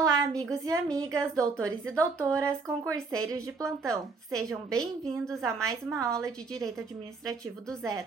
Olá, amigos e amigas, doutores e doutoras, concurseiros de plantão. Sejam bem-vindos a mais uma aula de Direito Administrativo do Zero.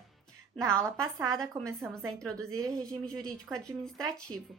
Na aula passada, começamos a introduzir o regime jurídico administrativo.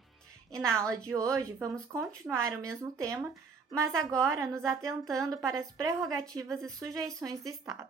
E na aula de hoje, vamos continuar o mesmo tema, mas agora nos atentando para as prerrogativas e sujeições do Estado.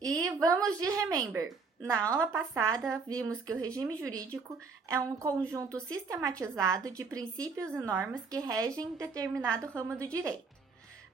E vamos de remember. Na aula passada, vimos que o regime jurídico é um conjunto sistematizado de princípios e normas que regem determinado ramo do direito.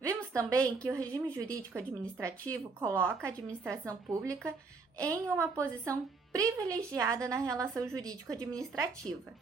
Vimos também que o regime jurídico administrativo coloca a administração pública em uma posição privilegiada na relação jurídico-administrativa.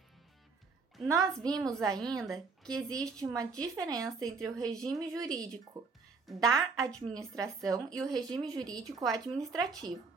Nós vimos ainda que existe uma diferença entre o regime jurídico da administração e o regime jurídico administrativo.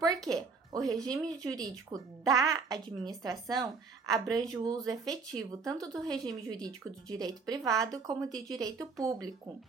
Por quê? O regime jurídico da administração abrange o uso efetivo tanto do regime jurídico do direito privado como de direito público.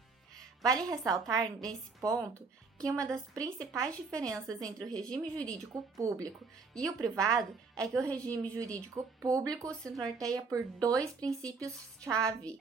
Vale ressaltar nesse ponto que uma das principais diferenças entre o regime jurídico público e o privado é que o regime jurídico público se norteia por dois princípios-chave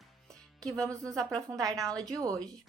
que vamos nos aprofundar na aula de hoje.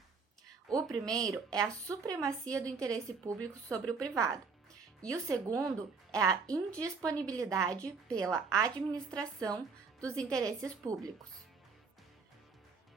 O primeiro é a supremacia do interesse público sobre o privado, e o segundo é a indisponibilidade pela administração dos interesses públicos.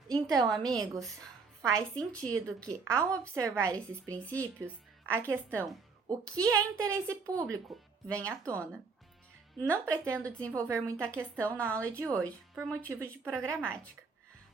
Então, amigos, faz sentido que, ao observar esses princípios, a questão o que é interesse público vem à tona. Não pretendo desenvolver muita questão na aula de hoje, por motivos de programática.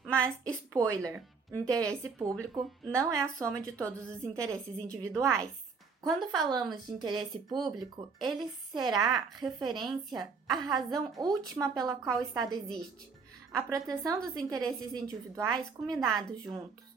Mas, spoiler, interesse público não é a soma de todos os interesses individuais. Quando falamos de interesse público, ele será referência à razão última pela qual o Estado existe, a proteção dos interesses individuais combinados juntos.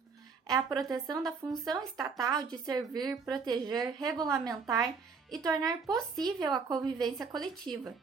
É a proteção da função estatal de servir, proteger, regulamentar e tornar possível a convivência coletiva,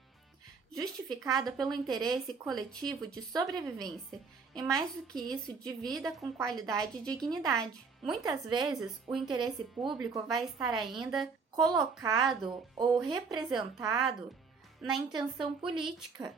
justificada pelo interesse coletivo de sobrevivência e, mais do que isso, de vida com qualidade e dignidade. Muitas vezes, o interesse público vai estar ainda colocado ou representado na intenção política,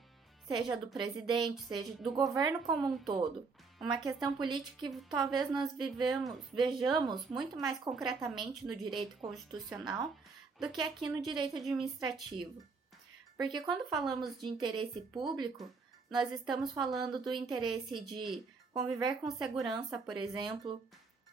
seja do presidente, seja do governo como um todo uma questão política que talvez nós vivemos, vejamos muito mais concretamente no direito constitucional do que aqui no direito administrativo. Porque quando falamos de interesse público, nós estamos falando do interesse de conviver com segurança, por exemplo,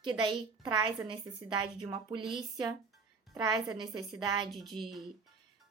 que daí traz a necessidade de uma polícia, traz a necessidade de,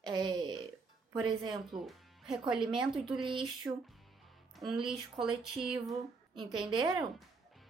é, por exemplo, recolhimento do lixo, um lixo coletivo, Entenderam?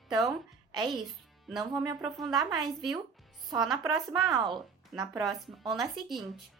Então, é isso. Não vou me aprofundar mais, viu? Só na próxima aula. Na próxima ou na seguinte.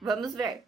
Vamos ver.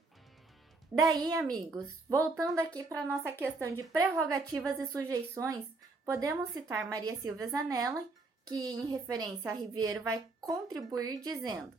Daí, amigos, voltando aqui para nossa questão de prerrogativas e sujeições, podemos citar Maria Silvia Zanella, que em referência a Ribeiro vai contribuir dizendo: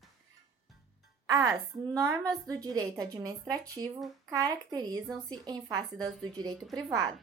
As normas do direito administrativo caracterizam-se em face das do direito privado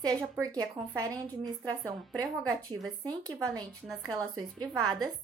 seja porque conferem à administração prerrogativas sem equivalente nas relações privadas,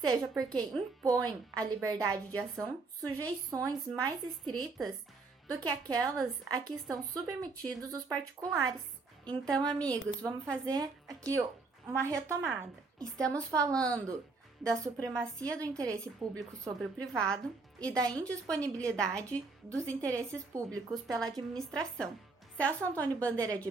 seja porque impõem à liberdade de ação sujeições mais estritas do que aquelas a que estão submetidos os particulares. Então, amigos, vamos fazer aqui uma retomada. Estamos falando da supremacia do interesse público sobre o privado e da indisponibilidade dos interesses públicos pela administração. Celso Antônio Bandeira de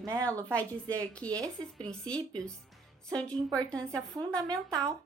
Mello vai dizer que esses princípios são de importância fundamental,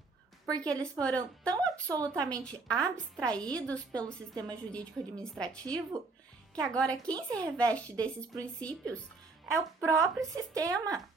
porque eles foram tão absolutamente abstraídos pelo sistema jurídico administrativo que agora quem se reveste desses princípios é o próprio sistema.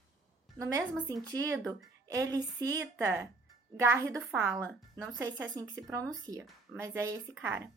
No mesmo sentido, ele cita Garrido Fala, não sei se é assim que se pronuncia, mas é esse cara,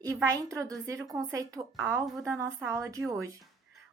e vai introduzir o conceito alvo da nossa aula de hoje,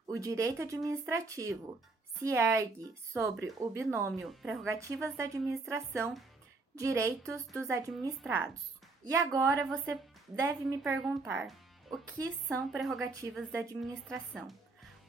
o direito administrativo se ergue sobre o binômio prerrogativas da administração, direitos dos administrados. E agora você deve me perguntar: o que são prerrogativas da administração?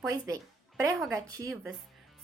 Pois bem, prerrogativas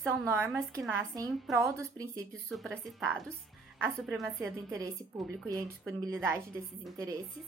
são normas que nascem em prol dos princípios supracitados, a supremacia do interesse público e a indisponibilidade desses interesses.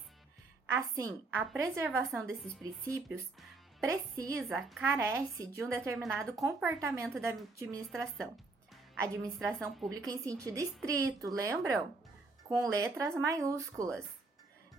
Assim, a preservação desses princípios precisa, carece de um determinado comportamento da administração. administração pública em sentido estrito, lembram? Com letras maiúsculas,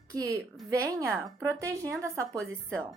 que venha protegendo essa posição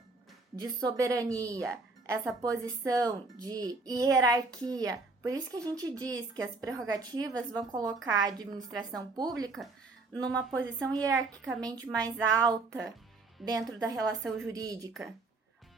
de soberania, essa posição de hierarquia. Por isso que a gente diz que as prerrogativas vão colocar a administração pública numa posição hierarquicamente mais alta dentro da relação jurídica.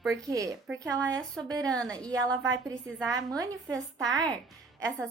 Por quê? Porque ela é soberana e ela vai precisar manifestar essa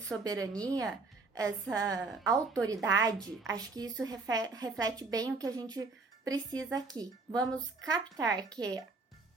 soberania, essa autoridade. Acho que isso reflete bem o que a gente precisa aqui. Vamos captar que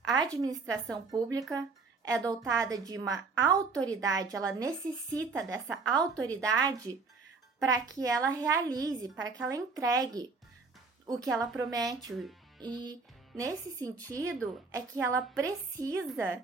a administração pública é dotada de uma autoridade, ela necessita dessa autoridade para que ela realize, para que ela entregue o que ela promete. E nesse sentido é que ela precisa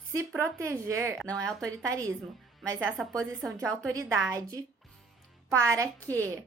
se proteger, não é autoritarismo, mas essa posição de autoridade para que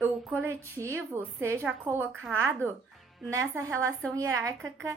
o coletivo seja colocado nessa relação hierárquica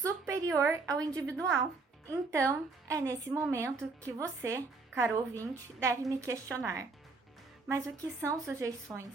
superior ao individual. Então, é nesse momento que você, caro ouvinte, deve me questionar. Mas o que são sujeições?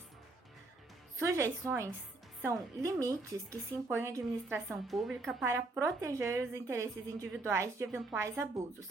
Sujeições são limites que se impõe à administração pública para proteger os interesses individuais de eventuais abusos.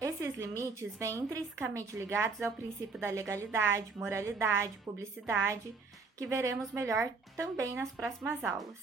Esses limites vêm intrinsecamente ligados ao princípio da legalidade, moralidade, publicidade, que veremos melhor também nas próximas aulas.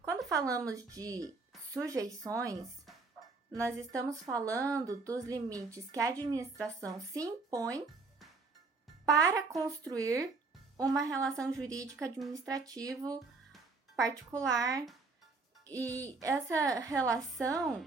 Quando falamos de sujeições, nós estamos falando dos limites que a administração se impõe para construir uma relação jurídica administrativo particular. E essa relação,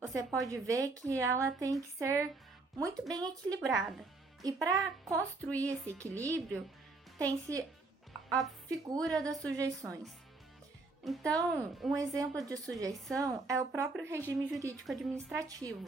você pode ver que ela tem que ser muito bem equilibrada. E para construir esse equilíbrio, tem-se a figura das sujeições. Então, um exemplo de sujeição é o próprio regime jurídico administrativo,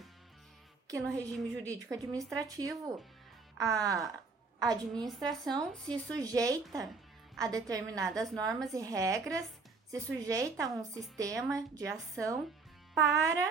que no regime jurídico administrativo a administração se sujeita a determinadas normas e regras, se sujeita a um sistema de ação para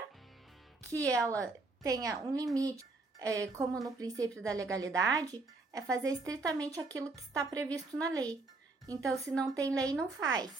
que ela tenha um limite, é, como no princípio da legalidade, é fazer estritamente aquilo que está previsto na lei. Então, se não tem lei, não faz,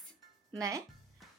né?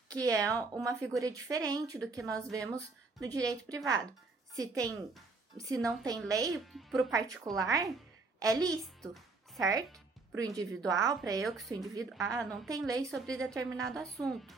que é uma figura diferente do que nós vemos no direito privado. Se tem, se não tem lei para o particular, é lícito, certo? Para o individual, para eu que sou indivíduo, ah, não tem lei sobre determinado assunto.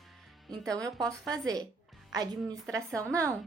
Então eu posso fazer. A administração não.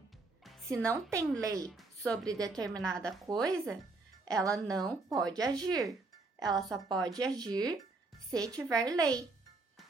Se não tem lei sobre determinada coisa, ela não pode agir. Ela só pode agir se tiver lei.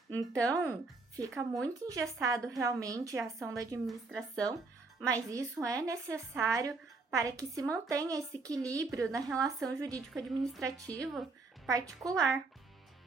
Então, fica muito engessado realmente a ação da administração, mas isso é necessário para que se mantenha esse equilíbrio na relação jurídico-administrativa particular.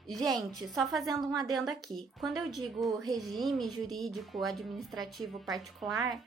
Gente, só fazendo um adendo aqui. Quando eu digo regime jurídico administrativo particular,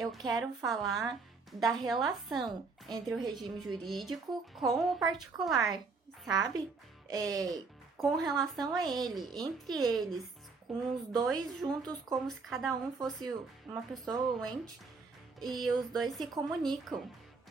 eu quero falar da relação entre o regime jurídico com o particular, sabe? É, com relação a ele, entre eles, com os dois juntos como se cada um fosse uma pessoa, um ente, e os dois se comunicam,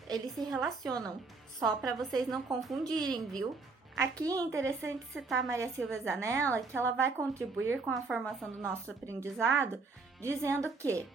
eles se relacionam, só para vocês não confundirem, viu? Aqui é interessante citar Maria Silva Zanella, que ela vai contribuir com a formação do nosso aprendizado, dizendo que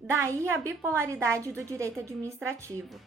daí a bipolaridade do direito administrativo,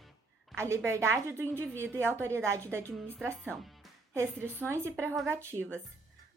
a liberdade do indivíduo e a autoridade da administração, restrições e prerrogativas,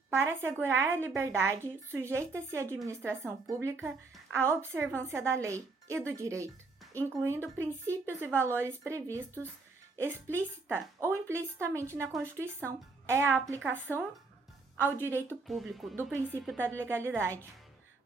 para assegurar a liberdade, sujeita-se a administração pública à observância da lei e do direito, incluindo princípios e valores previstos explícita ou implicitamente na Constituição. É a aplicação ao direito público do princípio da legalidade.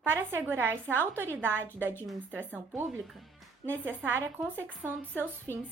Para assegurar-se a autoridade da administração pública, necessária a consecução de seus fins.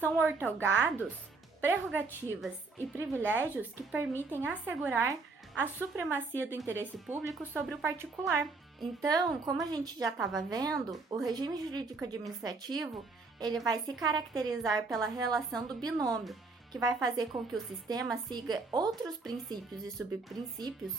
São ortogados prerrogativas e privilégios que permitem assegurar a supremacia do interesse público sobre o particular. Então, como a gente já estava vendo, o regime jurídico administrativo ele vai se caracterizar pela relação do binômio, que vai fazer com que o sistema siga outros princípios e subprincípios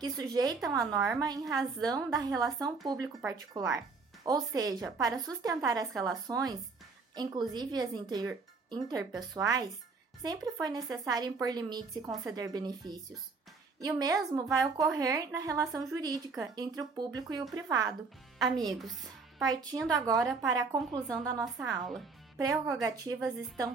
que sujeitam a norma em razão da relação público-particular. Ou seja, para sustentar as relações, inclusive as inter interpessoais, sempre foi necessário impor limites e conceder benefícios. E o mesmo vai ocorrer na relação jurídica entre o público e o privado. Amigos, partindo agora para a conclusão da nossa aula. Prerrogativas estão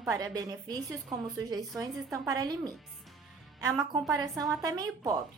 para benefícios, como sujeições estão para limites. É uma comparação até meio pobre,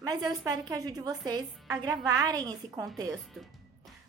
mas eu espero que ajude vocês a gravarem esse contexto.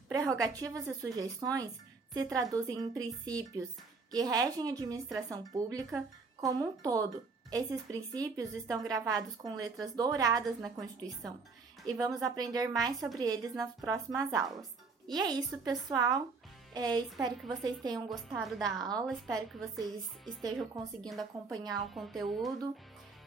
Prerrogativas e sujeições se traduzem em princípios que regem a administração pública como um todo. Esses princípios estão gravados com letras douradas na Constituição e vamos aprender mais sobre eles nas próximas aulas. E é isso, pessoal. É, espero que vocês tenham gostado da aula, espero que vocês estejam conseguindo acompanhar o conteúdo.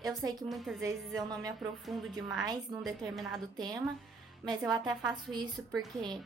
Eu sei que muitas vezes eu não me aprofundo demais num determinado tema, mas eu até faço isso porque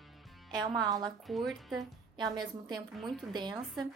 é uma aula curta e ao mesmo tempo muito densa.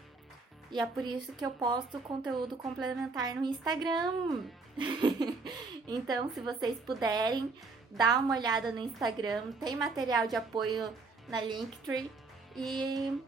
E é por isso que eu posto conteúdo complementar no Instagram. então, se vocês puderem, dá uma olhada no Instagram, tem material de apoio na Linktree e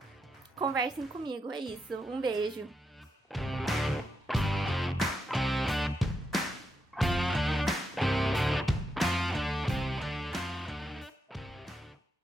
conversem comigo. É isso. Um beijo.